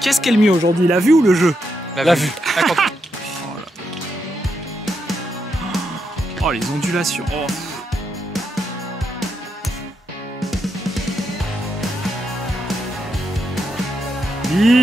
Qu'est-ce qu'elle mieux aujourd'hui, la vue ou le jeu La, vue. La contemplation. Oh, les ondulations. Oh.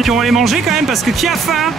Puis on va les manger quand même parce que qui a faim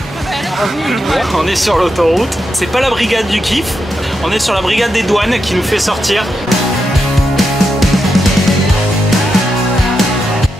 On est sur l'autoroute. C'est pas la brigade du kiff. On est sur la brigade des douanes qui nous fait sortir.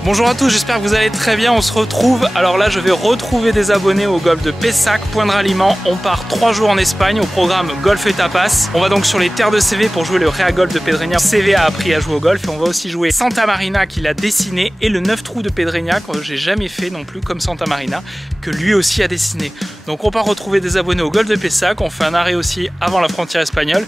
Bonjour à tous, j'espère que vous allez très bien. On se retrouve. Alors là, je vais retrouver des abonnés au golf de Pessac, point de ralliement. On part trois jours en Espagne au programme Golf et Tapas. On va donc sur les terres de CV pour jouer le Real Golf de Pedreña. CV a appris à jouer au golf et on va aussi jouer Santa Marina qu'il a dessiné et le 9 trous de Pedreña que j'ai jamais fait non plus comme Santa Marina que lui aussi a dessiné. Donc on part retrouver des abonnés au golf de Pessac. On fait un arrêt aussi avant la frontière espagnole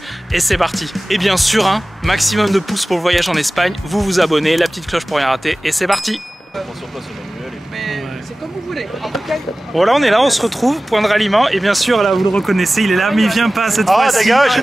et c'est parti. Et bien sûr, un maximum de pouces pour le voyage en Espagne. Vous vous abonnez, la petite cloche pour rien rater et c'est parti. C'est comme vous voulez. Voilà, on est là, on se retrouve, point de ralliement, et bien sûr, là, vous le reconnaissez, il est là, mais il vient pas cette Ah, fois-ci. dégage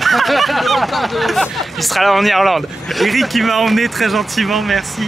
Il sera là en Irlande. Eric qui m'a emmené très gentiment, merci.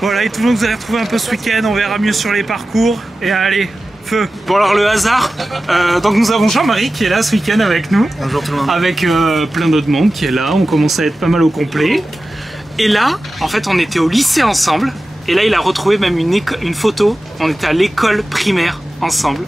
Voilà, et tout le monde vous allez retrouver un peu ce week-end, on verra mieux sur les parcours, et allez, feu. Bon alors le hasard, euh, donc nous avons Jean-Marie qui est là ce week-end avec nous. Bonjour tout le monde. Avec euh, plein d'autres monde qui est là, on commence à être pas mal au complet. Et là, en fait, on était au lycée ensemble. Et là, il a retrouvé même une, une photo. On était à l'école primaire ensemble.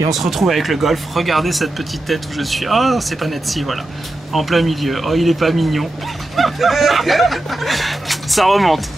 Et on se retrouve avec le golf. Regardez cette petite tête où je suis. Oh, c'est pas net si, voilà. En plein milieu. Oh, il est pas mignon. Ça remonte.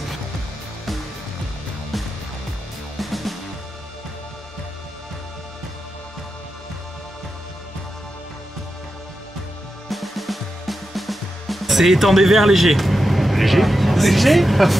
C'est étang des verts léger.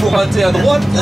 Faut rater à droite.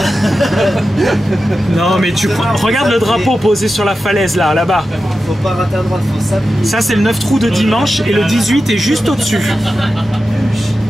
Non, mais tu prends- regarde le drapeau posé sur la falaise là, là-bas. Faut pas rater à droite, faut s'appuyer. Ça, c'est le 9 trous de dimanche et le 18 est juste au-dessus.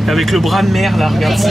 Avec le bras de mer là, regarde ça.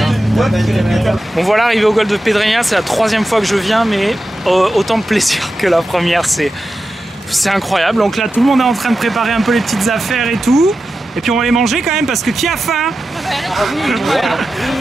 Bon, voilà, arrivé au golf de Pedreña, c'est la troisième fois que je viens, mais euh, autant de plaisir que la première, c'est. C'est incroyable. Donc là, tout le monde est en train de préparer un peu les petites affaires et tout. Et puis on va les manger quand même parce que qui a faim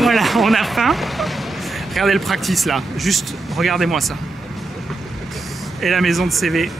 Voilà, on a faim. Regardez le practice là. Juste, regardez-moi ça. Et la maison de CV.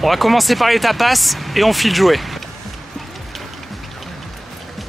On va commencer par les tapas et on file jouer.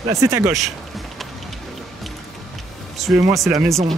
Là, c'est à gauche. Suivez-moi, c'est la maison.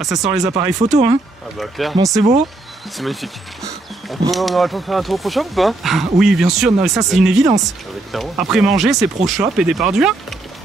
Ah, ça sort les appareils photo, hein Ah bah clair, Bon, c'est beau c'est magnifique. On, peut, on aura le temps de faire un tour au prochain ou pas? Ah, Oui, bien sûr, non, ça c'est une évidence. Après manger, c'est pro shop et départ du 1.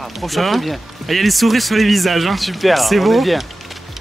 Ah, Ça va bien. Ah, Il y a les sourires sur les visages, hein. Super. C'est on beau est bien.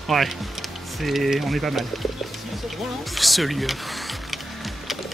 Ouais, c'est... on est pas mal. Ce lieu.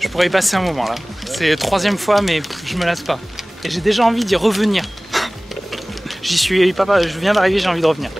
Je pourrais y passer un moment là. C'est la troisième fois, mais je me lasse pas. Et j'ai déjà envie d'y revenir. J'y suis pas, je viens d'arriver, j'ai envie de revenir.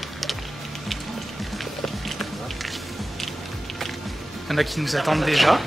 Il y en a qui nous attendent déjà.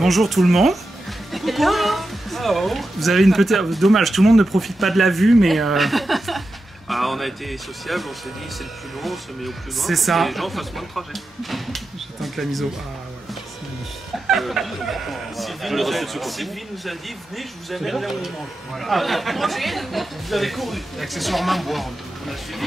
Bonjour tout le monde. Vous avez une petite. Dommage, tout le monde ne profite pas de la vue, mais. euh, Ah, on a été sociable, on s'est dit c'est le plus long, on se met au plus loin C'est ça. que les gens fassent moins de trajet. J'attends que la mise au. Ah voilà, c'est magnifique. Sylvie, nous a, Sylvie nous a dit venez, je vous amène là où on mange. Vous avez couru.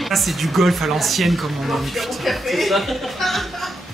Ah, c'est du golf à l'ancienne comme on dit. putain. C'est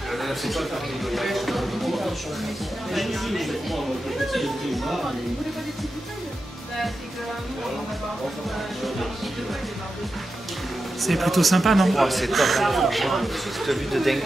plutôt sympa, non Oh, c'est top, franchement.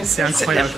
C'est incroyable.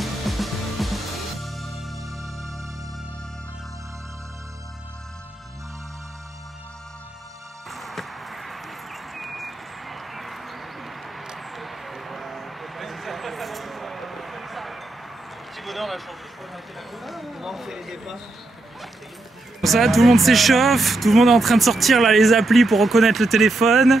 Ça, tout le monde s'échauffe, tout le monde est en train de sortir les applis pour reconnaître le téléphone.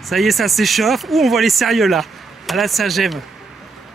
Ça y est, ça s'échauffe. Ouh, on voit les sérieux là. Ah là, ça j'aime.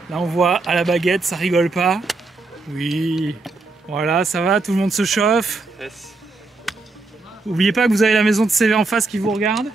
Là, on voit à la baguette, ça rigole pas. Oui. Voilà, ça va, tout le monde se chauffe. Oubliez pas que vous avez la maison de CV en face qui vous regarde.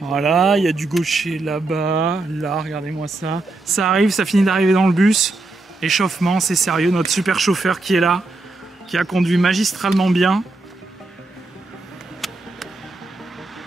Voilà, il y a du gaucher là-bas, là, regardez-moi ça. Ça arrive, ça finit d'arriver dans le bus. Échauffement, c'est sérieux, notre super chauffeur qui est là, qui a conduit magistralement bien.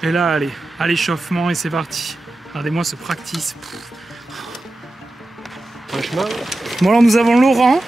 Et là, allez, à l'échauffement et c'est parti. Regardez-moi ce practice. Franchement, Bon alors nous avons Laurent.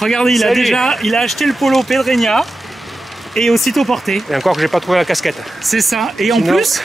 Regardez, il a déjà, il a acheté le polo Pedreña et aussitôt porté. et encore que j'ai pas trouvé la casquette. C'est ça. Et en plus,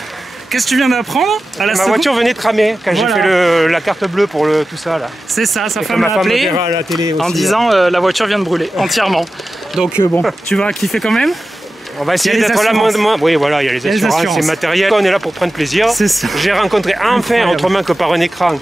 qu'est-ce que tu viens d'apprendre à la Ma seconde voiture venait de cramer quand Voilà. j'ai fait le- la carte bleue pour le, tout ça là. C'est ça, sa femme ma appelé à la télé aussi. en hein. disant euh, la voiture vient de brûler entièrement. Donc euh, bon, tu vas kiffer quand même. On va essayer d'être là moins de moins. Oui, voilà, il y a les Il y a les assurances, c'est matériel. On est là pour prendre plaisir. C'est ça. J'ai rencontré enfin, autrement que par un écran,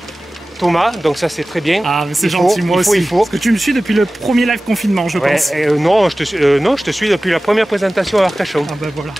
Thomas, donc ça c'est très bien. Ah mais c'est faut, gentil moi il faut, aussi. il faut. Parce que tu me suis depuis le premier live confinement, je Ouais, pense. euh, non, je te suis, euh, non, je te suis depuis la première présentation à Arcachon. Ah bah voilà.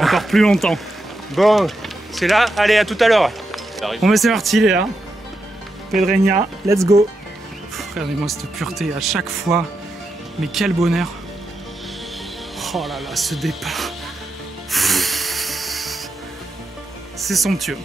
Encore plus longtemps. Bon, c'est là. Allez, à tout à l'heure. Bon mais c'est parti les là. Pedreña, let's go. Regardez-moi cette pureté à chaque fois. Mais quel bonheur. Oh là là, ce départ. C'est somptueux.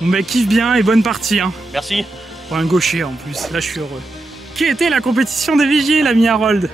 Bon bah kiffe bien et bonne partie. Hein. Merci. Pour un gaucher en plus, là je suis heureux. Qui était la compétition des vigiers, l'ami Harold?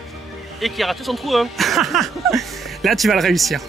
Et qui a raté son trou, hein. Là tu vas le réussir.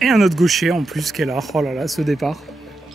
Et un autre gaucher en plus qui est là. Oh là là, ce départ.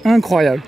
Incroyable.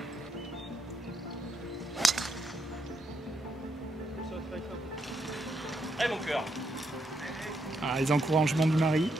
Allez, mon cœur. Ah, les encouragements du mari.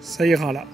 Ça ira là.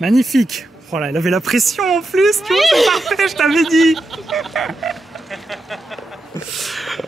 Magnifique. Oh là, elle avait la pression en plus, tu vois, c'est parfait, je t'avais dit.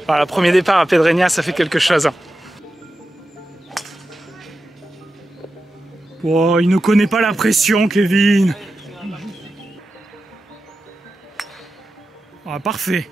Voilà, premier départ à Pedreña, ça fait quelque chose. Oh, il ne connaît pas la pression, Kevin. Ah, parfait.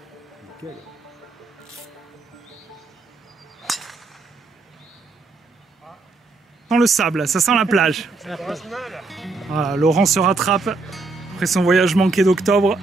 Sans le sable, ça sent la plage. Voilà, Laurent se rattrape après son voyage manqué d'octobre.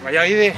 On va y arriver.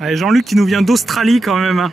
Allez, Jean-Luc qui nous vient d'Australie quand même. hein.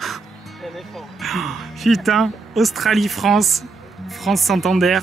Putain, Australie, France, France Santander.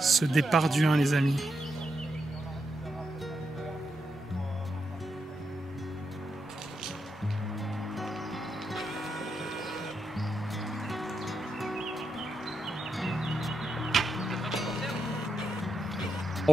Ce départ du 1, les amis.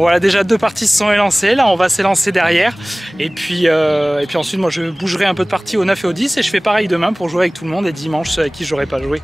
Voilà, déjà deux parties se sont élancées. Là, on va s'élancer derrière. Et puis, euh, et puis ensuite, moi, je bougerai un peu de partie au 9 et au 10. Et je fais pareil demain pour jouer avec tout le monde. Et dimanche, ceux avec qui j'aurais pas joué.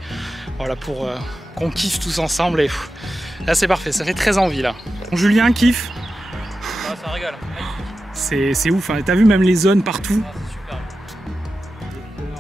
Voilà, pour euh, qu'on kiffe tous ensemble. Et pff, là, c'est parfait. Ça fait très envie, là. Julien kiffe? Ah, ça régale. C'est ouf. Hein. T'as vu même les zones partout? Ah.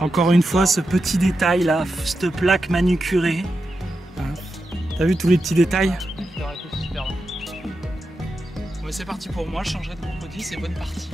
Encore une fois, ce petit détail là, cette plaque manucurée. Hein? T'as vu tous les petits détails? C'est parti pour moi, je changerai de mercredi, c'est bonne partie.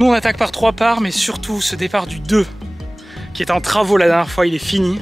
Nous on attaque par trois parts, mais surtout ce départ du 2 qui est en travaux la dernière fois, il est fini.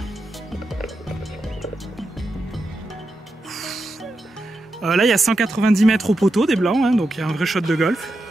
Euh, là, il y a 190 mètres au poteau des blancs, hein, donc il y a un vrai shot de golf.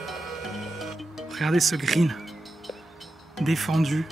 Regardez ce green. Défendu.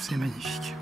C'est magnifique.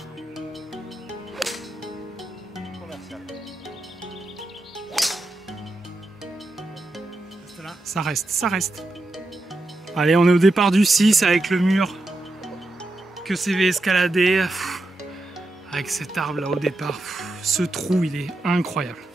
Ça reste, ça reste. Allez, on est au départ du 6 avec le mur que CV escaladé. Avec cet arbre là au départ. Ce trou, il est incroyable.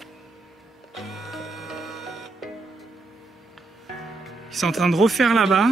En train de refaire là-bas.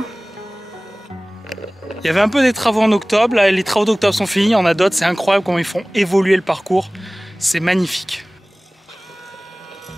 Il y avait un peu des travaux en octobre. Là, les travaux d'octobre sont finis. Il en a d'autres. C'est incroyable comment ils font évoluer le parcours. C'est magnifique.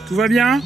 Tout va bien?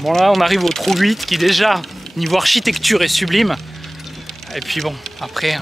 Bon là, on arrive au trou 8 qui déjà, niveau architecture, est sublime. Et puis bon, après.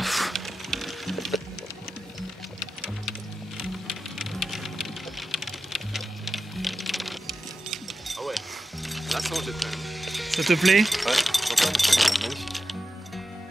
Ça te plaît Ouais, magnifique.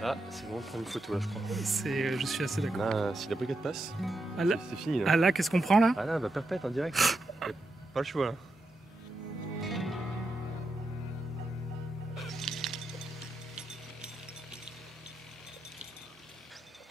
Ah, c'est bon, on prend une photo là, je crois. C'est, Je suis assez d'accord. Là, euh, si la brigade passe, Ah là, c'est fini. Là. ah là, qu'est-ce qu'on prend là Ah là, bah perpète en direct. Y a pas le choix là.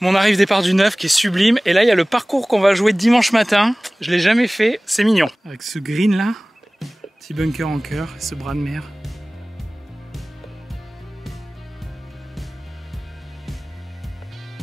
Mon arrive départ du 9 qui est sublime. Et là, il y a le parcours qu'on va jouer dimanche matin. Je l'ai jamais fait, c'est mignon. Avec ce green là, petit bunker en cœur, et ce bras de mer.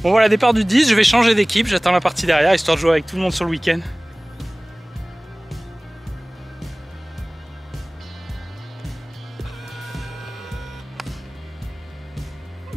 Bon voilà, départ du 10, je vais changer d'équipe, j'attends la partie derrière, histoire de jouer avec tout le monde sur le week-end.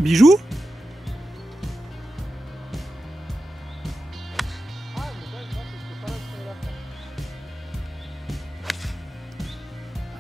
Bijou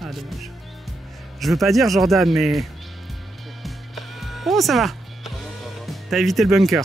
Ah, dommage. Je veux pas dire Jordan, mais. Oh, ça va. T'as évité le bunker.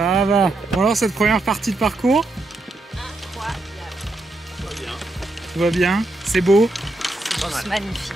Ça va. Bon alors cette première partie de parcours Tout va bien C'est beau C'est magnifique.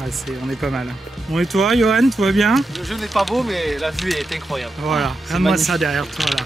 ah, c'est- On est pas mal. Bon et toi Johan, tout va bien? Le jeu n'est pas beau, mais la vue est incroyable. Voilà, regarde-moi ça derrière toi là.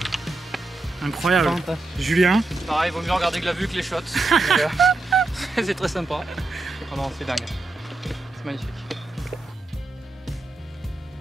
Incroyable. Julien? Pareil, vaut mieux regarder que la vue que les shots. Euh, c'est très sympa. Oh non, c'est dingue. C'est magnifique.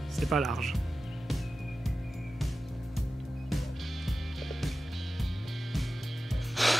C'est pas large.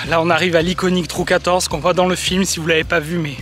Là, on arrive à l'iconique Trou 14 qu'on voit dans le film. Si vous l'avez pas vu, mais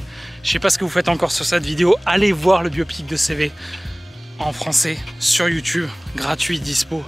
je sais pas ce que vous faites encore sur cette vidéo, allez voir le biopic de CV en français sur YouTube, gratuit, dispo.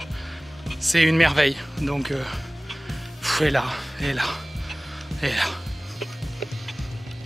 C'est une merveille. Donc, euh, pff, là, et là, et là.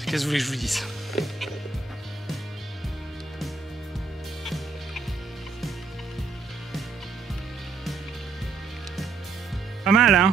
Qu'est-ce que vous voulez que je vous dise? Pas mal, hein?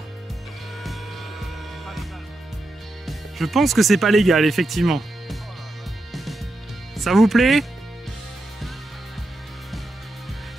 Je pense que c'est pas légal, effectivement. Ça vous plaît?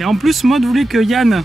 Et en plus, moi, je voulais que Yann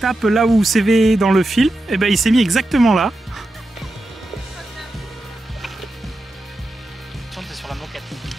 tape là où CV est dans le film. Et ben, il s'est mis exactement là.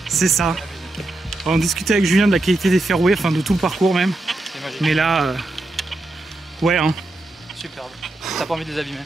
C'est ça. On discutait avec Julien de la qualité des fairways, enfin de tout le parcours même. Mais là, euh, ouais, hein. Superbe. T'as pas envie de les abîmer.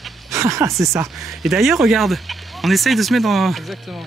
Ah, c'est ça. Et d'ailleurs, regarde, on essaye de se mettre dans. Exactement.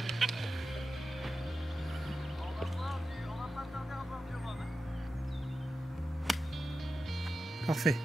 Parfait.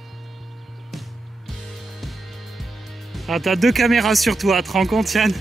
Ah, t'as deux caméras sur toi, te rends compte, Yann?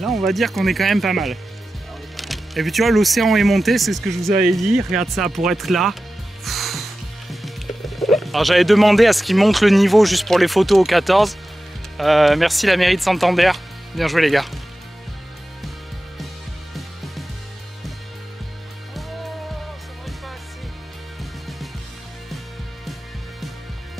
Là, on va dire qu'on est quand même pas mal. Et puis tu vois, l'océan est monté, c'est ce que je vous avais dit. Regarde ça, pour être là. Alors j'avais demandé à ce qu'ils montent le niveau juste pour les photos au 14. Euh, merci la mairie de Santander. Bien joué les gars.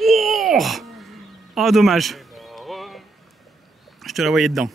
Oh Ah dommage. Je te la voyais dedans.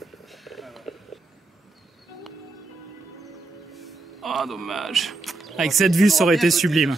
Ah dommage. Avec cette vue, ça aurait été sublime.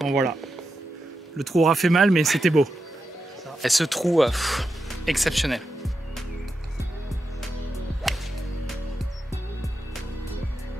Bon voilà. Le trou aura fait mal, mais c'était beau. Et ce trou, euh, pff, exceptionnel.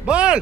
Balle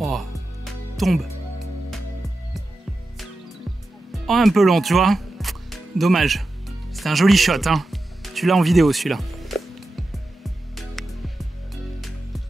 Oh, tombe. Oh, un peu lent, tu vois. Dommage. C'est un joli shot, hein. Tu l'as en vidéo, celui-là.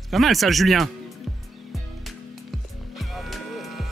C'est pas mal, ça, Julien.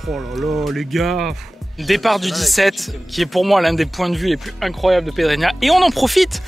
Oh là là, les gars. Départ du 17, qui est pour moi l'un des points de vue les plus incroyables de Pedreña. Et on en profite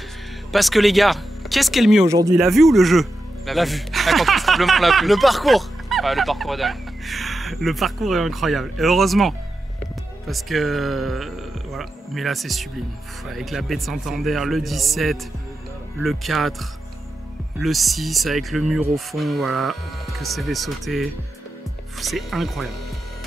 Parce que les gars, qu'est-ce qui est le mieux aujourd'hui, la vue ou le jeu? La, vue. La vue. Le parcours Ouais, le parcours est dingue. Le parcours est incroyable. Et heureusement. Parce que. Voilà. Mais là, c'est sublime. Avec la baie de Santander, le 17, le 4, le 6, avec le mur au fond, voilà. Que c'est sauter. Pff, C'est incroyable.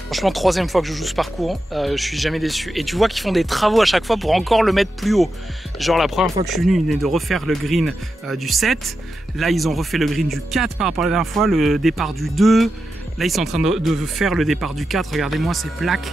Franchement, troisième fois que je joue ce parcours, euh, je suis jamais déçu. Et tu vois qu'ils font des travaux à chaque fois pour encore le mettre plus haut. Genre la première fois que je suis venu, ils venaient de refaire le green euh, du 7. Là, ils ont refait le green du 4 par rapport à la dernière fois, le départ du 2. Là, ils sont en train de faire le départ du 4. Regardez-moi ces plaques.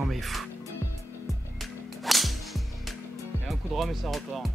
Non mais y a un coup de rhum et ça repart.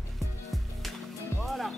Voilà.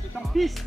C'est en piste.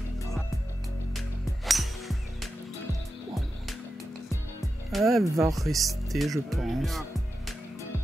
Elle va rester, je pense.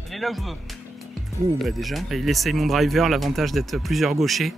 Elle est là où je veux. Ouh, bah déjà. Il essaye mon driver, l'avantage d'être plusieurs gauchers.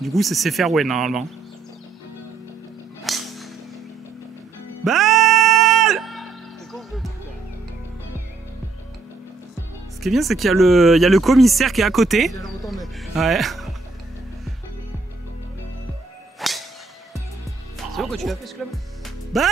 Du coup, c'est fairway normalement. Balle qui est bien, c'est qu'il y, a le- il y a le commissaire qui est à côté. Ouais. C'est que tu l'as fait ce club Balle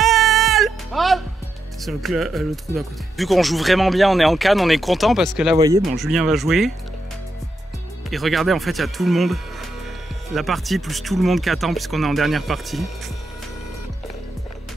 C'est le, euh, le trou d'à côté. Vu qu'on joue vraiment bien, on est en canne, on est content parce que là, vous voyez, bon, Julien va jouer. Et regardez, en fait, il y a tout le monde. La partie plus tout le monde qui attend puisqu'on est en dernière partie.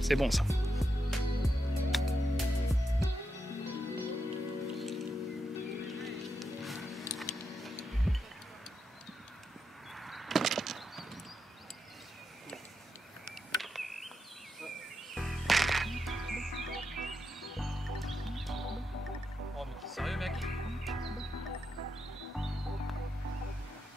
C'est bon ça.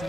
Là,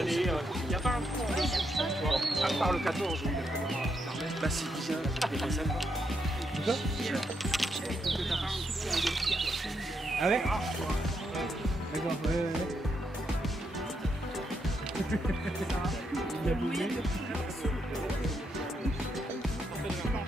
il n'y a pas un trou. À part le 14 où il y a vraiment un Bah c'est bien, ça. Ah ouais ouais, ouais,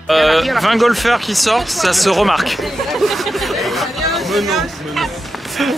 Euh, 20 golfeurs qui sortent, ça se remarque.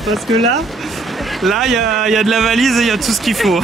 Parce que là, là, il y a, il y a de la valise et il y a tout ce qu'il faut.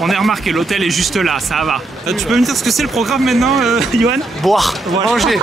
On est remarqué, l'hôtel est juste là, ça va. Euh, tu peux me dire ce que c'est le programme maintenant, euh, Johan? Boire, Voilà. manger.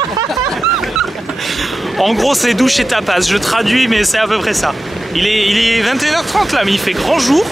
En gros, c'est douche et tapas. Je traduis, mais c'est à peu près ça. Il est, il est 21h30 là, mais il fait grand jour.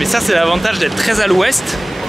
Mais ça, c'est l'avantage d'être très à l'ouest.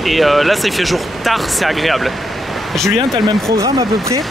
Et euh, là, ça il fait jour tard, c'est agréable. Julien, t'as le même programme à peu près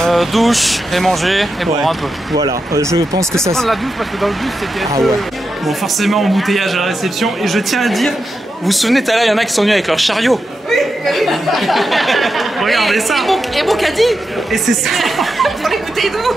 Euh, douche et manger et boire Ouais. un peu. Voilà, euh, je pense que ça. Prendre la douche parce que dans le bus c'était un Ah peu. ouais. Bon, forcément, embouteillage à la réception. Et je tiens à dire, vous vous souvenez, tout à l'heure, il y en a qui sont venus avec leur chariot. Oui, Regardez ça. Et mon, et mon caddie Et c'est ça. pour les bouteilles d'eau.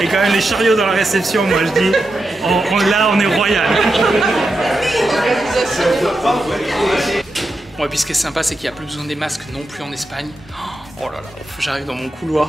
Et quand même, les chariots dans la réception, moi je dis, on, on- là, on est royal. Ouais, puis ce qui est sympa, c'est qu'il n'y a plus besoin des masques non plus en Espagne. Oh là là, j'arrive dans mon couloir.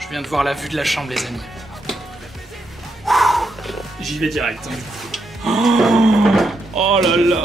Je viens de voir la vue de la chambre, les amis. J'y vais direct. hein. Oh là là.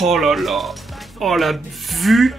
Oh là là. Oh la vue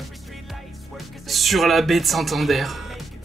sur la baie de Santander.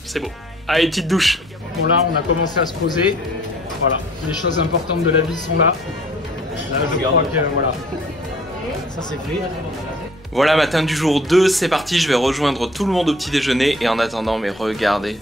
C'est beau. Allez, petite douche. Bon là, on a commencé à se poser. Voilà, les choses importantes de la vie sont là. Là, je crois que voilà. Ça c'est fait. Voilà, matin du jour 2, c'est parti, je vais rejoindre tout le monde au petit déjeuner et en attendant, mais regardez.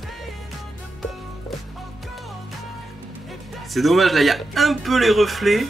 C'est dommage, là il y a un peu les reflets.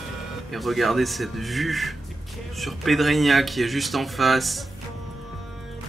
Et regardez cette vue sur Pedreña qui est juste en face.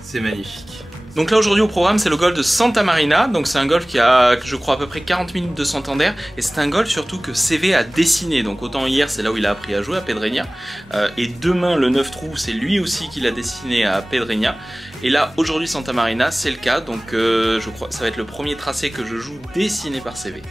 C'est magnifique. Donc là aujourd'hui au programme c'est le golf de Santa Marina, donc c'est un golf qui a je crois à peu près 40 minutes de Santander. Et c'est un golf surtout que CV a dessiné, donc autant hier c'est là où il a appris à jouer à Pedreña. Euh, et demain le 9 trous c'est lui aussi qui l'a dessiné à Pedreña. Et là aujourd'hui Santa Marina c'est le cas. Donc euh, je crois ça va être le premier tracé que je joue dessiné par CV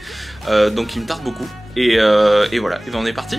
Euh, donc il me tarde beaucoup. Et, et voilà. Et ben on est parti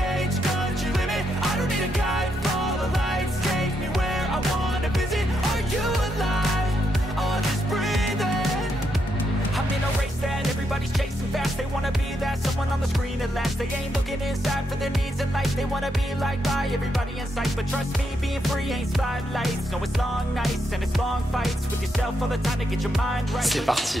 But trust me, being free ain't spotlights. No, it's long nights and it's long fights with yourself all the time to get your mind right. C'est parti.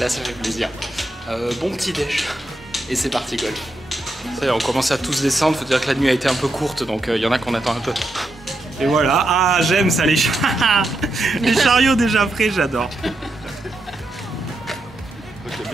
Là, ça fait plaisir. Euh, bon petit déj. Et c'est parti, golf. Ça y est, on commence à tous descendre. Faut dire que la nuit a été un peu courte, donc il y en a qu'on attend un peu. Et voilà. Ah, j'aime ça, les, les chariots déjà prêts, j'adore.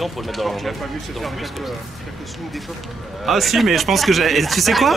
Le mettre dans le Ah, si, mais je pense que j'ai. Tu sais quoi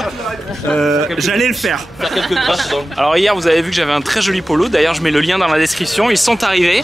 Euh, J'allais le faire. Faire quelques grâces dans le. Alors hier, vous avez vu que j'avais un très joli polo. D'ailleurs, je mets le lien dans la description. Ils sont arrivés.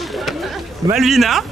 Malvina,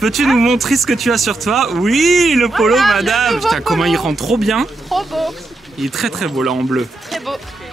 peux-tu nous montrer ce que tu as sur toi? Oui, le polo, madame. Putain, comment il rend trop bien. Trop beau, Il est très très beau là en bleu. très beau.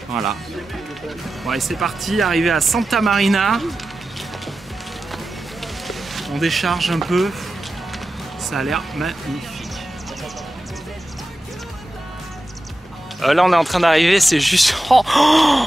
Voilà. Ouais, c'est parti, arrivé à Santa Marina. On décharge un peu. Ça a l'air magnifique. Euh, là, on est en train d'arriver. C'est juste. Oh, oh,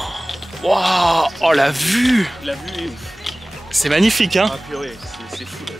Waouh Oh, la vue La vue est C'est magnifique, hein purée, c'est fou là.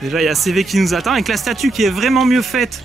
Déjà, il y a CV qui nous attend avec la statue qui est vraiment mieux faite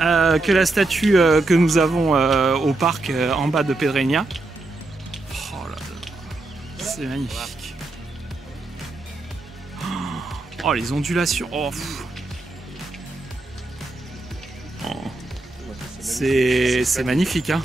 euh, que la statue euh, que nous avons euh, au parc euh, en bas de Pedreña. Oh là là, c'est magnifique. Oh, les ondulations. Oh, pff. Oh. C'est c'est magnifique, hein.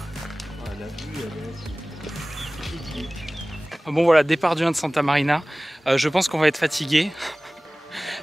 Bon voilà, départ du 1 de Santa Marina. Euh, je pense qu'on va être fatigué.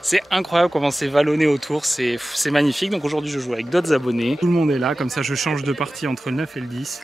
C'est incroyable comment c'est vallonné autour, c'est c'est magnifique. Donc aujourd'hui je joue avec d'autres abonnés. Tout le monde est là, comme ça je change de partie entre le 9 et le 10.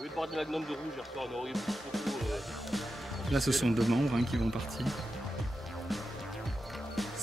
Oui, le bord du magnum de rouge, hier soir, on aurait eu beaucoup. euh, Là, ce sont deux membres hein, qui vont partir.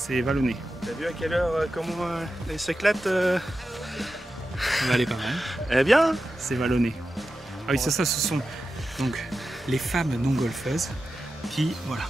C'est vallonné. T'as vu à quelle heure, euh, comment euh, il s'éclate Ça va aller pas mal. Eh bien C'est vallonné. Ah oui, c'est ça, ce sont donc les femmes non golfeuses qui, voilà,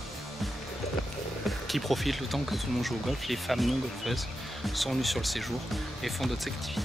Qui profitent le temps que tout le monde joue au golf. Les femmes non golfeuses sont venues sur le séjour et font d'autres activités.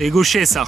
les gauchers, ça.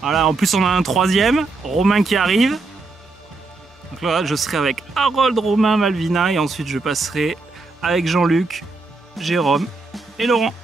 Voilà, en plus on a un troisième, Romain qui arrive. Donc là, je serai avec Harold, Romain, Malvina et ensuite je passerai avec Jean-Luc, Jérôme et Laurent.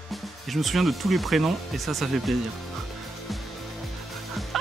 Et je me souviens de tous les prénoms et ça, ça fait plaisir.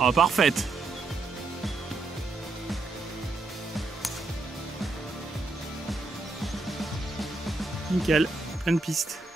Ah, parfaite. Nickel, pleine piste.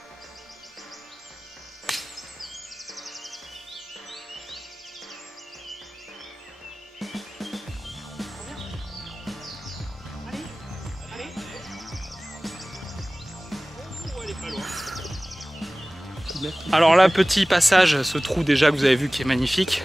Alors là, petit passage, ce trou déjà que vous avez vu qui est magnifique.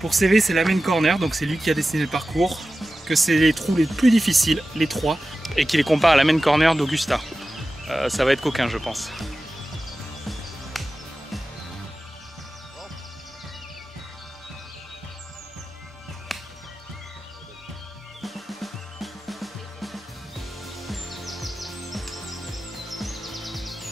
Pour CV, c'est la main corner, donc c'est lui qui a dessiné le parcours. Que c'est les trous les plus difficiles, les trois. Et qui les compare à la main corner d'Augusta. Euh, ça va être coquin, je pense.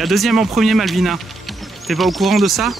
La deuxième en premier, Malvina. T'es pas au courant de ça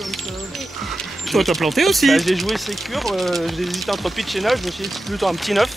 Toi, t'as planté aussi Bah, J'ai joué sécure, euh, j'ai hésité entre pitch et nage, je me suis dit plutôt un petit 9.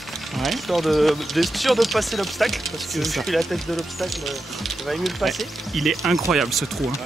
Ouais. histoire de- d'être sûr de passer l'obstacle, parce que suis la tête de l'obstacle, euh, ça va mieux le passer. Il est incroyable ce trou. hein.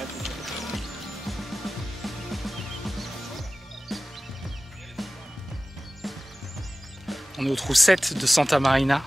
On est au trou 7 de Santa Marina.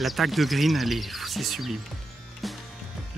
L'attaque de green, elle est, c'est sublime.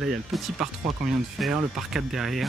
Là, il y a le petit par 3 qu'on vient de faire, le par 4 derrière.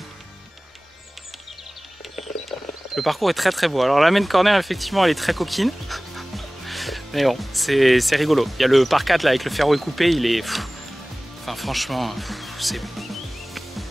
Le parcours est très très beau. Alors la main corner, effectivement, elle est très coquine. Mais bon, c'est rigolo. Il y a le par 4 là avec le fairway coupé, il est. Enfin, franchement, c'est.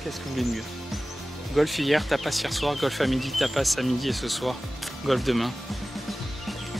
Qu'est-ce que vous voulez de mieux? Golf hier, tapas hier soir, golf à midi, tapas à midi et ce soir, golf demain.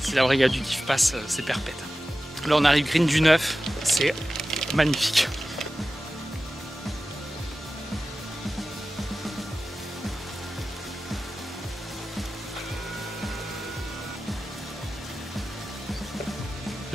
Si la brigade du kiff passe, c'est perpète. Là, on arrive green du 9, c'est magnifique.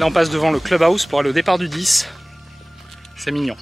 Là, on passe devant le clubhouse pour aller au départ du 10. C'est mignon.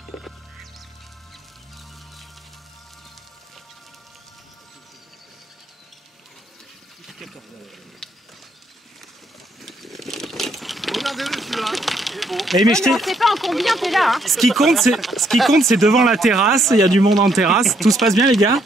Eh, mais je t'ai- On sait pas en combien t'es là. Hein. ce qui compte, c'est ce qui compte, c'est devant la terrasse. Il y a du monde en terrasse. Tout se passe bien, les gars?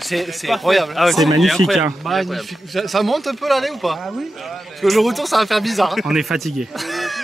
C'est c'est incroyable. C'est magnifique. hein. Magnifique. Ça, ça monte un peu l'allée ou pas? Ah oui. Parce que le retour, ça va faire bizarre. hein. On est fatigué.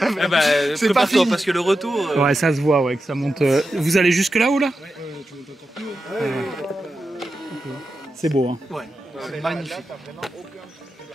C'est pas fini. parce que le retour. euh, Ouais, ça se voit, ouais, que ça monte. euh, Vous allez jusque là ou là? Ouais. C'est beau. Hein. C'est magnifique.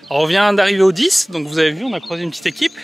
Alors, on vient d'arriver au 10, donc vous avez vu, on a croisé une petite équipe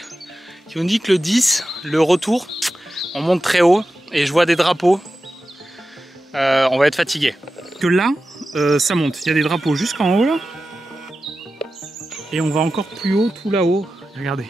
qui nous dit que le 10, le retour, on monte très haut et je vois des drapeaux. Euh, on va être fatigué. Que là, euh, ça monte. Il y a des drapeaux jusqu'en haut là. Et on va encore plus haut, tout là-haut. Regardez.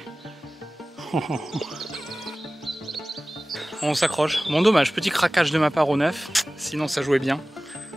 On s'accroche. Bon, dommage, petit craquage de ma part au 9. Sinon, ça jouait bien.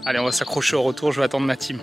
Allez, on va s'accrocher au retour. Je vais attendre ma team.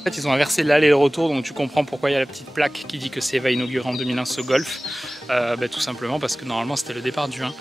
En fait, ils ont inversé l'aller et le retour, donc tu comprends pourquoi il y a la petite plaque qui dit que c'est va inaugurer en 2001 ce golf. Euh, bah, tout simplement parce que normalement c'était le départ du 1.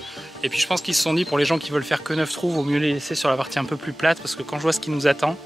Et puis je pense qu'ils se sont dit pour les gens qui veulent faire que 9 trous, vaut mieux les laisser sur la partie un peu plus plate parce que quand je vois ce qui nous attend,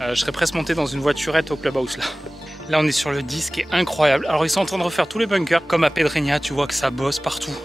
euh, je serais presque monté dans une voiturette au clubhouse là. Là, on est sur le 10 qui est incroyable. Alors, ils sont en train de refaire tous les bunkers, comme à Pedreña, tu vois que ça bosse partout.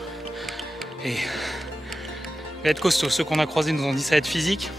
Et. Il va être costaud. Ceux qu'on a croisés nous ont dit ça va être physique.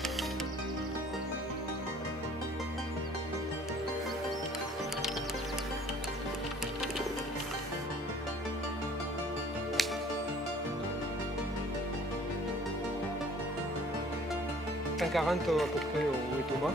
à peu près au Thomas.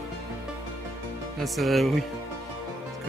Là, ça, oui.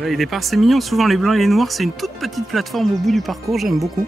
Là, les départs, c'est mignon. Souvent, les blancs et les noirs, c'est une toute petite plateforme au bout du parcours. J'aime beaucoup.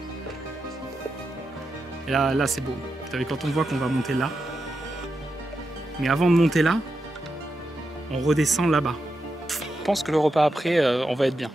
Et là, là c'est beau. Vous savez, quand on voit qu'on va monter là. Mais avant de monter là, on redescend là-bas. Je pense que le repas après, euh, on va être bien.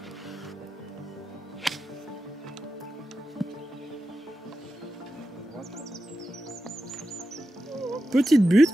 Petite butte.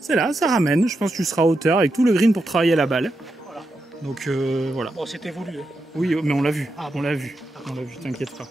C'est là, ça ramène. Je pense que tu seras à hauteur avec tout le green pour travailler la balle. Donc euh, voilà. Bon, c'était voulu. hein. Oui, mais on l'a vu. On l'a vu. On l'a vu, t'inquiète pas.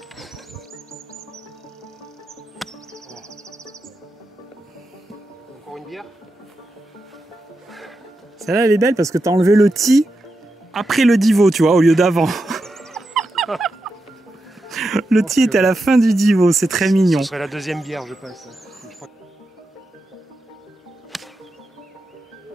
Encore une bière? Celle-là, elle est belle parce que t'as enlevé le ti après le divo, tu vois, au lieu d'avant. le ti était à la fin du divo, c'est très mignon. Ce serait la deuxième bière, je pense.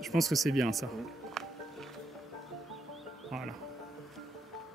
Je pense que c'est bien ça.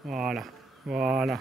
Voilà. Voilà.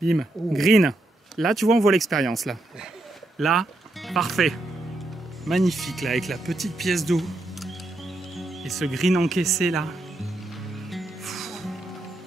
Bim. Green. Là, tu vois, on voit l'expérience, là. Là, parfait. Magnifique, là, avec la petite pièce d'eau. Et ce green encaissé, là.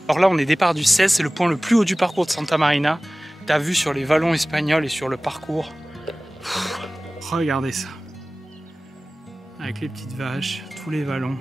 Alors là, on est départ du 16, c'est le point le plus haut du parcours de Santa Marina. T'as vu sur les vallons espagnols et sur le parcours. Regardez ça. Avec les petites vaches, tous les vallons.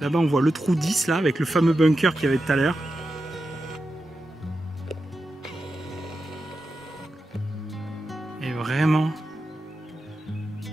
Là-bas, on voit le trou 10, là, avec le fameux bunker qu'il y avait tout à l'heure. Et vraiment...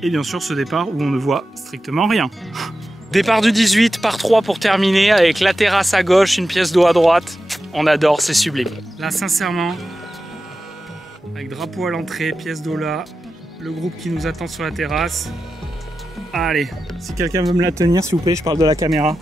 Et bien sûr, ce départ où on ne voit strictement rien. Départ du 18 par 3 pour terminer avec la terrasse à gauche, une pièce d'eau à droite. On adore, c'est sublime. Là, sincèrement, avec drapeau à l'entrée, pièce d'eau là, le groupe qui nous attend sur la terrasse. Allez, si quelqu'un veut me la tenir, s'il vous plaît, je parle de la caméra.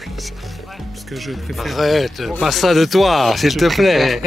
que je préfère. Arrête, pas ça de toi, s'il te plaît.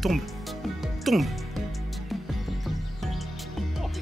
Tombe. Tombe.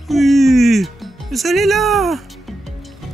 Oui Vous allez là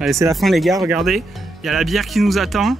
Allez, c'est la fin les gars, regardez. Il y a la bière qui nous attend.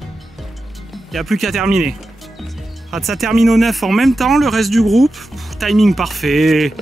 Il n'y a plus qu'à terminer. Ah, ça termine au 9 en même temps, le reste du groupe. Timing parfait.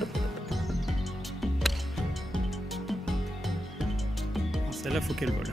Bon, Celle-là, faut qu'elle vole.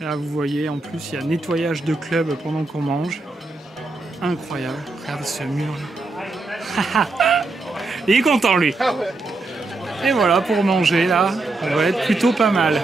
Là, vous voyez, en plus, il y a nettoyage de club pendant qu'on mange. Incroyable. Regardez ce mur là. Il est content lui. Et voilà pour manger là, ça va être plutôt pas mal.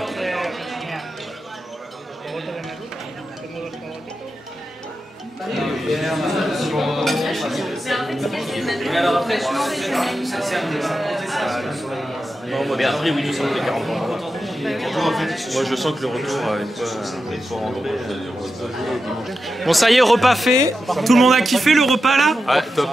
Mais après, oui, nous sommes les 40 Moi, je sens que le retour, euh, une fois, rentré, euh, Bon, ça y est, repas fait. Tout le monde a kiffé le repas là Ouais, top.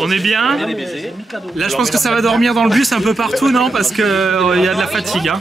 On est bien. Là, je pense que ça va dormir dans le bus un peu partout, non Parce qu'il il y a de la fatigue. Hein.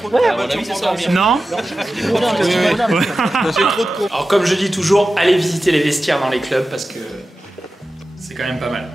Non Alors, comme je dis toujours, allez visiter les vestiaires dans les clubs parce que c'est quand même pas mal.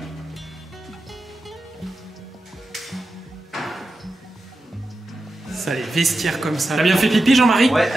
Ça, les vestiaires comme ça. T'as bien fait pipi, Jean-Marie Ouais,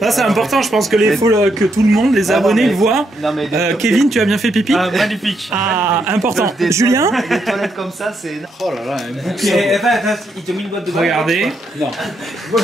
Là, c'est important, je pense que, les, faut le- que tout le monde, les abonnés, le voient. Euh, Kevin, tu as bien fait pipi magnifique. Ah, important. Julien Des toilettes comme ça, c'est. Oh là là, un il te met une boîte de Regardez, Moi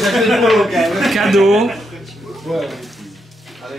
j'avais le mot quand même. cadeau.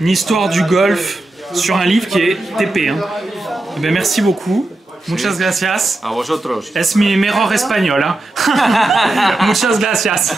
Une histoire du golf sur un livre qui est TP. Hein. Eh ben, merci beaucoup. Muchas gracias. A vosotros. Es mi mejor espagnol. Hein. Muchas gracias.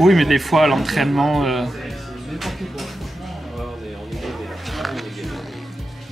Oui, mais des fois, l'entraînement. euh,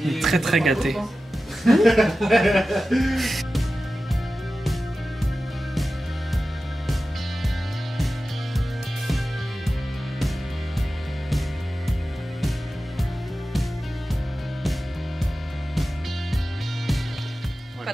il est très très gâté.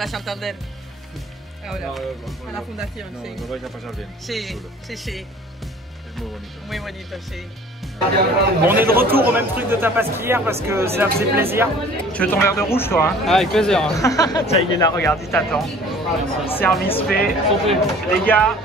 Para Santander. Ahora, a la fundación, sí. Lo vais a pasar bien. Sí, sí, sí. Es muy bonito. Muy bonito, sí. Bon, on est de retour au même truc de tapas qu'hier parce que ça faisait plaisir. Tu veux ton verre de rouge, toi hein Ah, avec plaisir. Tiens, il est là, regarde, il t'attend. Service fait. Les gars,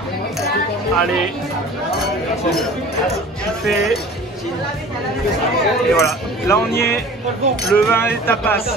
allez. Tu fais. Et voilà. Là, on y est. Le vin et tapas.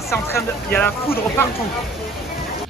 C'est en. Il y a la foudre partout.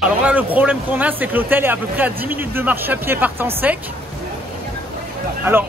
Alors là, le problème qu'on a, c'est que l'hôtel est à peu près à 10 minutes de marche à pied par temps sec. Alors,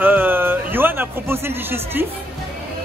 euh, Johan a proposé le digestif.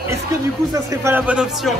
Est-ce que du coup, ça serait pas la bonne option?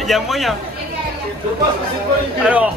Il y a moyen. Alors,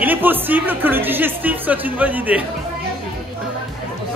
il est possible que le digestif soit une bonne idée.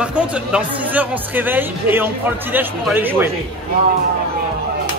Par contre, dans 6 heures, on se réveille et on prend le petit déj pour aller jouer.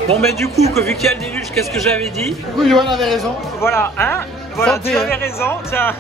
Bon, ben du coup, que vu qu'il y a le déluge, qu'est-ce que j'avais dit Du coup, Johan avait raison. Voilà, hein Voilà, Santé, tu avais hein. raison, tiens.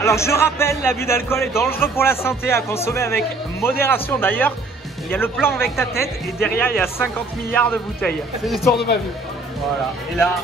Alors, je rappelle, l'abus d'alcool est dangereux pour la santé, à consommer avec modération. D'ailleurs, il y a le plan avec ta tête et derrière, il y a 50 milliards de bouteilles. C'est l'histoire de ma vie. Voilà, et là,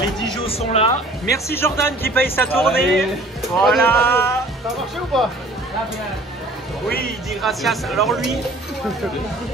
les Dijon sont là. Merci Jordan qui paye sa tournée. Voilà. Ça a marché ou pas? Oui, il dit gracias. Alors lui,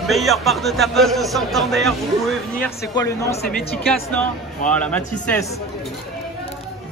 meilleur bar de tapas de Santander, vous pouvez venir. C'est quoi le nom? C'est Méticas, non? Voilà, Matisses.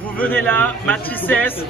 Vous venez là, Matisses.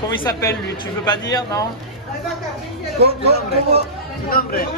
Comment il s'appelle lui? Tu veux pas dire, non?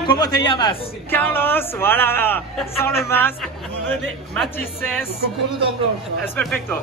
Comment te llamas? Carlos, voilà, sans le masque, vous venez, Matices. Es perfecto?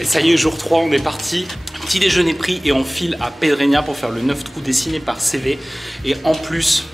Et ça y est, jour 3, on est parti. Petit déjeuner pris et on file à Pedreña pour faire le 9 trous dessiné par CV. Et en plus,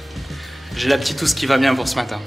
j'ai la petite housse qui va bien pour ce matin.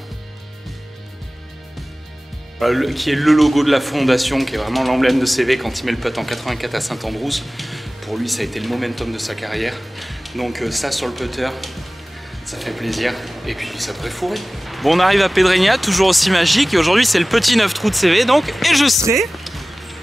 Euh, qui est le logo de la fondation, qui est vraiment l'emblème de CV quand il met le putt en 84 à Saint-Andrews. Pour lui, ça a été le momentum de sa carrière. Donc euh, ça sur le putter, ça fait plaisir. Et puis ça pourrait fourrer. Bon, on arrive à Pedreña, toujours aussi magique. Et aujourd'hui, c'est le petit 9 trous de CV. Donc, et je serai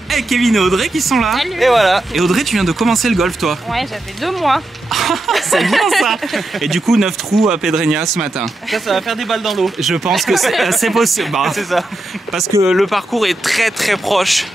avec Kevin et Audrey qui sont là. Et voilà. Et Audrey, tu viens de commencer le golf, toi. Ouais, j'avais deux mois. C'est bien ça. Et du coup, 9 trous à Pedreña ce matin. Ça, ça va faire des balles dans l'eau. Je pense que c'est possible. Bah, C'est ça. Parce que le parcours est très très proche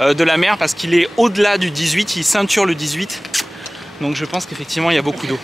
euh, de la mer parce qu'il est au-delà du 18, il ceinture le 18. Donc je pense qu'effectivement il y a beaucoup d'eau.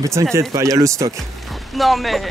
Mais t'inquiète pas, il y a le stock. Non, mais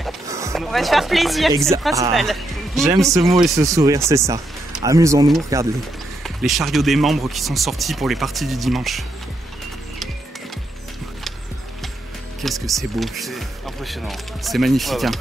on va se faire plaisir, c'est le principal. Ah, J'aime ce mot et ce sourire, c'est ça. Amusons-nous, regarde les, chariots des membres qui sont sortis pour les parties du dimanche. Qu'est-ce que c'est beau, putain. Impressionnant. c'est magnifique. Ouais, ouais. hein.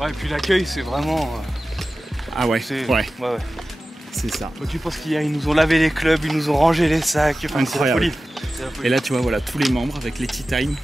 Ouais, et puis l'accueil, c'est vraiment. euh, Ah ouais, c'est- ouais, ouais, ouais. c'est ça. Quand tu penses ils nous ont lavé les clubs, ils nous ont rangé les sacs. Enfin, c'est Incroyable. C'est. Et là, tu vois, voilà, tous les membres avec les tea time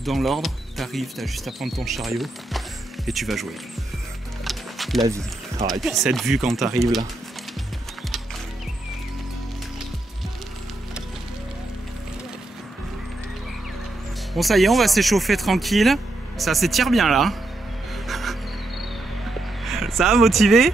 dans l'ordre. T'arrives, t'as juste à prendre ton chariot et tu vas jouer. La vie. Ah, et puis cette vue quand t'arrives là. Bon, ça y est, on va s'échauffer tranquille. Ça s'étire bien là. Ça va motivé?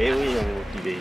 Eh oui, on est motivé.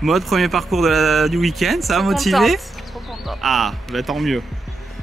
Mode premier parcours de la- du week-end, ça va motivé? Contente, Trop contente. Ah, bah tant mieux.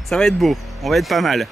Ça va être beau, on va être pas mal.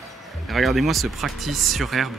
Et Regardez-moi ce practice sur herbe.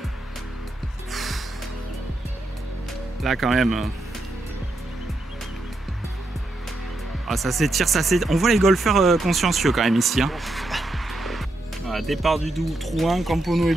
Là quand même. euh. Ah, ça s'étire, ça s'étire. On voit les golfeurs euh, consciencieux quand même ici. hein. Départ du doux, trou 1, Campono.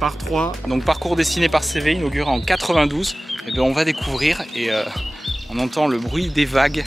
Par 3. Donc parcours dessiné par CV, inauguré en 92. Et bien on va découvrir et euh, on entend le bruit des vagues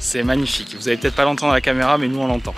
c'est magnifique. Vous allez peut-être pas l'entendre à la caméra, mais nous on l'entend.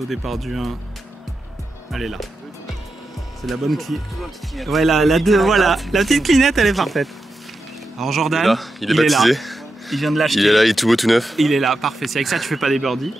Au départ du 1. Elle est là. C'est la bonne clinette. Ouais, la, la deux, voilà. La petite clinette, elle est parfaite. Alors Jordan, Il est là, il est baptisé. Il vient de l'acheter. Il est là, il est tout beau, tout neuf. Il est là, parfait. C'est avec ça que tu fais pas des birdies.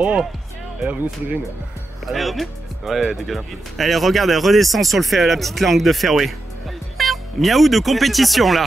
Oh Elle est revenue sur le green. Elle est revenue? Ouais, elle dégueule un peu. Allez, regarde, elle redescend sur le la petite langue de fairway. Miaou de compétition là.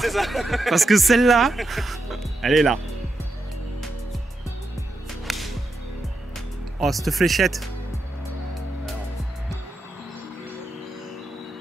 Parce que celle-là, elle est là. Oh, cette fléchette.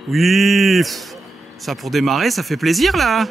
Oui, pff, ça pour démarrer, ça fait plaisir là.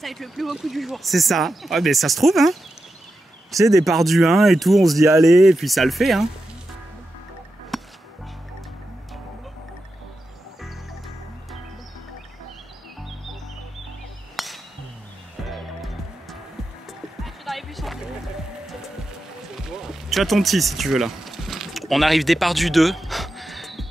Ça va être le plus beau coup du jour. C'est ça. Ouais, mais ça se trouve, hein. Tu sais, départ du 1 et tout, on se dit allez, et puis ça le fait, hein. Tu as ton petit si tu veux là. On arrive départ du 2.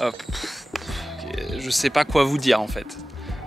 Euh, pff, je sais pas quoi vous dire en fait.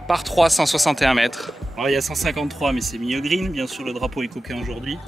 Par 3, 161 mètres. Alors il y a 153 mais c'est milieu green, bien sûr le drapeau est coquin aujourd'hui.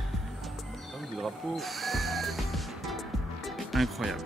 Incroyable.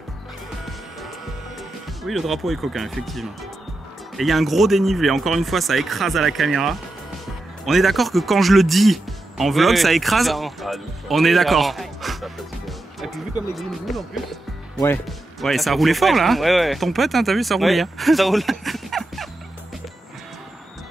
Oui le drapeau est coquin effectivement. Et il y a un gros dénivelé, encore une fois ça écrase à la caméra. On est d'accord que quand je le dis en vlog oui, ça écrase. Ah. On est d'accord. Et puis vu comme les roulent en plus. Ouais. Ouais, ça a roulé fort là. hein. Ouais, ouais. Ton pote, hein, t'as vu, ça roulait. Ouais, hein. ça roule.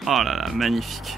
Oh là là, magnifique.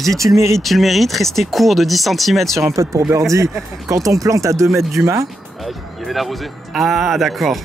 Je dis, tu le mérites, tu le mérites. Rester court de 10 cm sur un putt pour birdie quand on plante à 2 mètres du mât. Ah, il y avait la rosée. Ah, d'accord.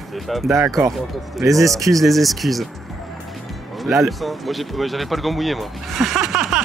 D'accord. Les excuses, les excuses. Est Là, le-. Moi, j'avais pas le gant mouillé, moi.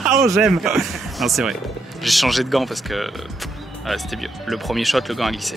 Ah, oh, j'aime. Non, c'est vrai. J'ai changé de gant parce que ah, c'était mieux. Le premier shot, le gant a glissé.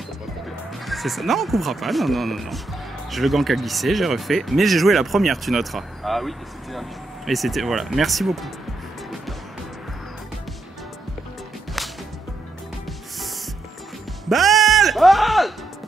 C'est ça. Non, on coupera pas. Non, non, non, non. J'ai le gant qui a glissé, j'ai refait. Mais j'ai joué la première, tu noteras. Ah oui, et c'était un bijou. Et c'était voilà. Merci beaucoup.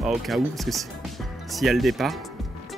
Bah, au cas où, parce que si- s'il y a le départ.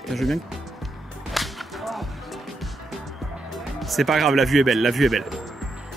Je veux bien. C'est pas grave, la vue est belle, la vue est belle.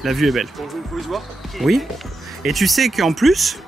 La vue est belle. Oui. Et tu sais qu'en plus,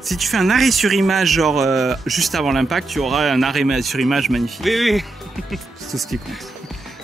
si tu fais un arrêt sur image, genre euh, juste avant l'impact, tu auras un arrêt sur image magnifique. Oui, oui. C'est tout ce qui compte.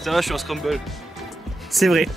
Ça va, je suis en scramble. C'est vrai.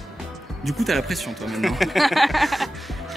Du coup, t'as la pression, toi, maintenant.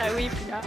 Ah oui, puis là.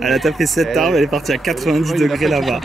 Elle a tapé cette arme, elle est partie à 90 degrés là-bas.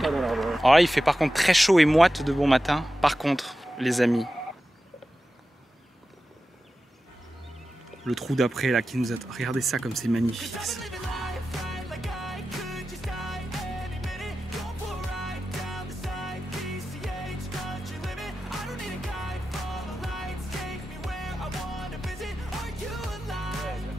Alors là, il fait par contre très chaud et moite de bon matin. Par contre, les amis, le trou d'après là qui nous attend. Regardez ça comme c'est magnifique. ça.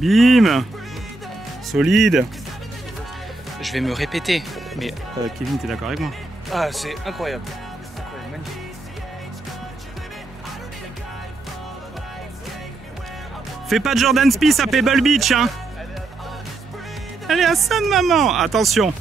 Bim Solide Je vais me répéter, mais euh, Kevin, t'es d'accord avec moi Ah, c'est incroyable. Incroyable, magnifique. Fais pas de Jordan Spieth à Pebble Beach, hein Elle est à ça de maman Attention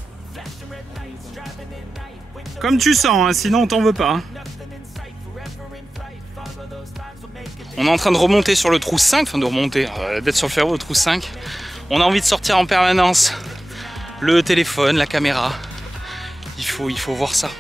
Comme tu sens, hein, sinon on t'en veut pas. On est en train de remonter sur le trou 5, enfin de remonter, euh, d'être sur le ferro au trou 5. On a envie de sortir en permanence le téléphone, la caméra. Il faut, il faut voir ça.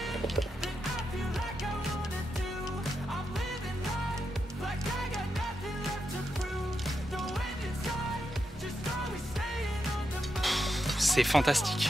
C'est fantastique.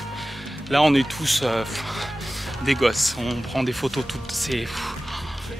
Là, on est tous euh, des gosses. On prend des photos toutes.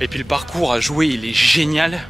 Et puis le parcours à jouer, il est génial.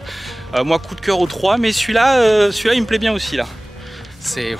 Euh, moi, coup de cœur au 3, mais celui-là, euh, celui-là, il me plaît bien aussi là. C'est.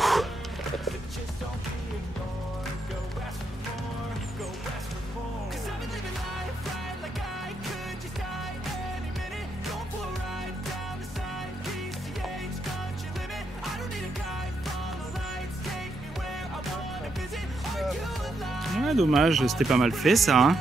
Ouais, dommage, c'était pas mal fait ça. hein.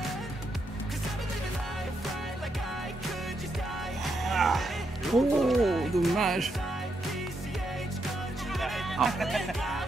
Dommage. Ah.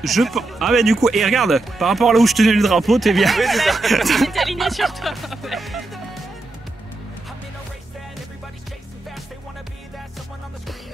Je Ah bah du coup, et regarde, par rapport à là où je tenais le drapeau, t'es bien. T'es aligné sur toi.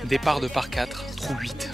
Départ de par 4, trou 8.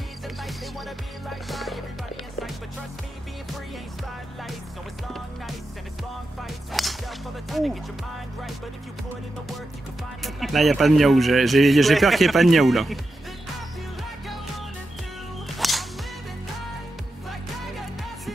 Là, il n'y a pas de miaou. J'ai peur qu'il n'y ait pas de miaou là.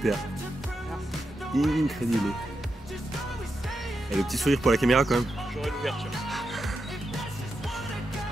Super. Incroyable. Et le petit sourire pour la caméra quand même. J'aurai l'ouverture.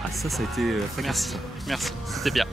Ah ça, ça a été euh, fracassé, Merci, ça. merci, c'était bien.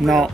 Non.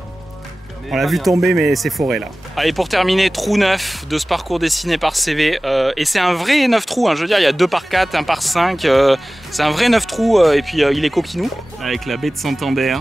On l'a vu tomber, mais c'est forêt là. Allez, pour terminer, trou 9 de ce parcours dessiné par CV. euh, et c'est un vrai 9 trous, hein, je veux dire, il y a 2 par 4, 1 par 5. euh, c'est un vrai 9 trous, euh, et puis euh, il est coquinou. Avec la baie de Santander.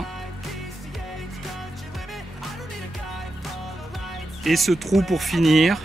Et ce trou pour finir,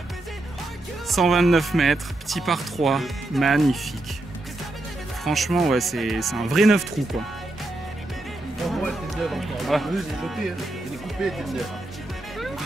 129 mètres, petit par 3, magnifique. Franchement, ouais, c'est c'est un vrai 9 trous quoi. Ouais,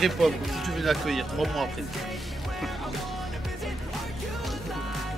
vraie pomme, si tu veux l'accueillir, trois mois après.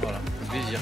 Voilà, plaisir.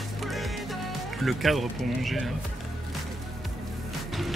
Le cadre pour manger.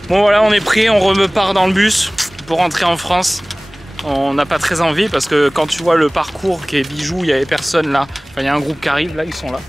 Bon voilà, on est prêt, on repart dans le bus pour rentrer en France. On n'a pas très envie parce que quand tu vois le parcours qui est bijou, il y avait personne là. Enfin, il y a un groupe qui arrive là, ils sont là.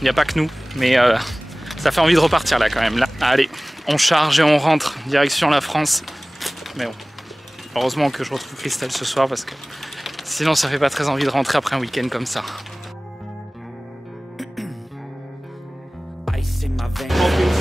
Il n'y a pas que nous, mais euh, ça fait envie de repartir là quand même. Là, allez, on charge et on rentre direction la France. Mais bon, heureusement que je retrouve Christelle ce soir parce que sinon ça fait pas très envie de rentrer après un week-end comme ça.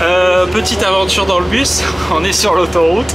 Euh, petite aventure dans le bus, on est sur l'autoroute.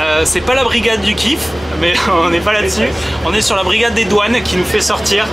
Euh, c'est pas la brigade du kiff, mais on n'est pas là-dessus. On est sur la brigade des douanes qui nous fait sortir.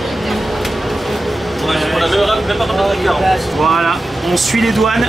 Voilà, on suit les douanes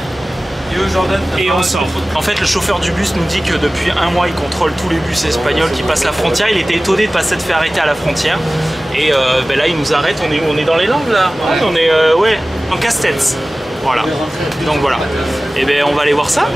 et on sort. En fait, le chauffeur du bus nous dit que depuis un mois, il contrôle tous les bus espagnols qui passent la frontière. Il était étonné de ne pas s'être fait arrêter à la frontière. Et euh, ben là, il nous arrête. On est, on est dans les Landes là. Ouais, on est euh, ouais, en casse-tête. Voilà. Donc voilà. Et ben on va aller voir ça.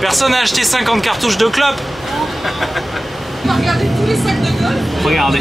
Personne n'a acheté 50 cartouches de clope. Regarder tous les sacs de golf. Regardez.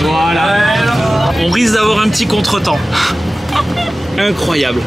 Voilà. On risque d'avoir un petit contretemps. Incroyable.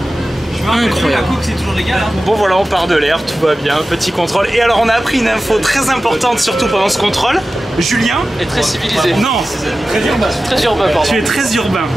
Incroyable. c'est toujours légal. Hein. Bon voilà, on part de l'air, tout va bien, petit contrôle. Et alors on a appris une info très importante, surtout pendant ce contrôle. Julien Et très civilisé. Non Très urbain. Très urbain, pardon. Tu es très urbain.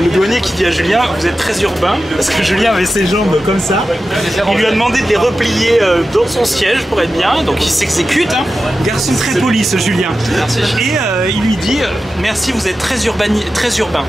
Le douanier qui dit à Julien, vous êtes très urbain, parce que Julien avait ses jambes comme ça. Il lui a demandé de les replier euh, dans son siège pour être bien, donc il s'exécute. hein. Garçon très poli ce Julien. Et euh, il lui dit, euh, merci, vous êtes très, urbani- très urbain.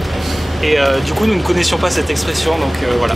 Et euh, du coup, nous ne connaissions pas cette expression, donc euh, voilà.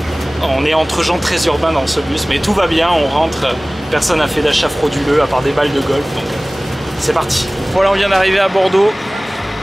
On est entre gens très urbains dans ce bus, mais tout va bien, on rentre. euh, Personne n'a fait d'achat frauduleux à part des balles de golf, donc c'est parti. Voilà, on vient d'arriver à Bordeaux.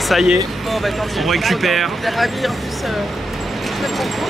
Ça y est, Bon, bah, on récupère. On est ravis en plus. très content.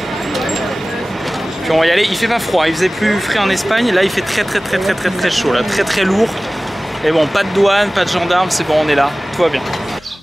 Puis on va y aller. Il fait pas froid, il faisait plus frais en Espagne. Là, il fait très très très très très très chaud, là, très très lourd. Et bon, pas de douane, pas de gendarme, c'est bon, on est là, tout va bien.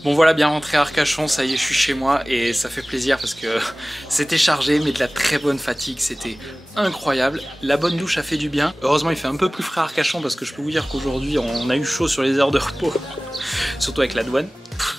Bon voilà, bien rentré à Arcachon, ça y est, je suis chez moi et ça fait plaisir parce que c'était chargé, mais de la très bonne fatigue, c'était incroyable. La bonne douche a fait du bien. Heureusement, il fait un peu plus frais à Arcachon parce que je peux vous dire qu'aujourd'hui, on a eu chaud sur les heures de repos, surtout avec la douane.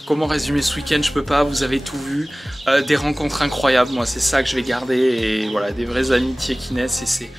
Comment résumer ce week-end Je peux pas, vous avez tout vu. Euh, des rencontres incroyables, moi c'est ça que je vais garder et voilà, des vraies amitiés qui naissent et c'est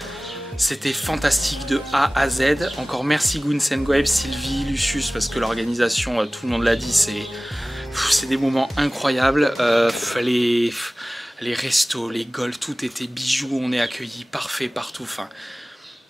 c'était fantastique de A à Z. Encore merci Goeb, Sylvie, Lucius, parce que l'organisation, euh, tout le monde l'a dit, c'est des moments incroyables. Euh, les, restos, les golfs, tout était bijoux, on est accueillis parfait partout.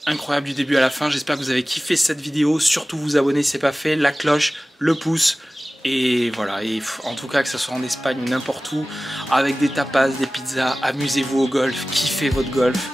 Incroyable du début à la fin. J'espère que vous avez kiffé cette vidéo. Surtout vous abonner si c'est pas fait, la cloche, le pouce. Et voilà, et en tout cas que ce soit en Espagne ou n'importe où, avec des tapas, des pizzas, amusez-vous au golf, kiffez votre golf.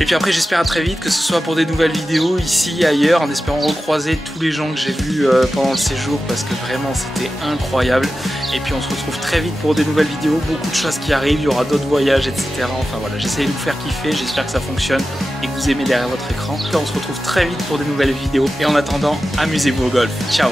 Et puis après j'espère à très vite que ce soit pour des nouvelles vidéos ici, ailleurs, en espérant recroiser tous les gens que j'ai vus euh, pendant le séjour parce que vraiment c'était incroyable. Et puis on se retrouve très vite pour des nouvelles vidéos, beaucoup de choses qui arrivent, il y aura d'autres voyages, etc. Enfin voilà, j'essaie de vous faire kiffer, j'espère que ça fonctionne et que vous aimez derrière votre écran. On se retrouve très vite pour des nouvelles vidéos. Et en attendant, amusez-vous au golf. Ciao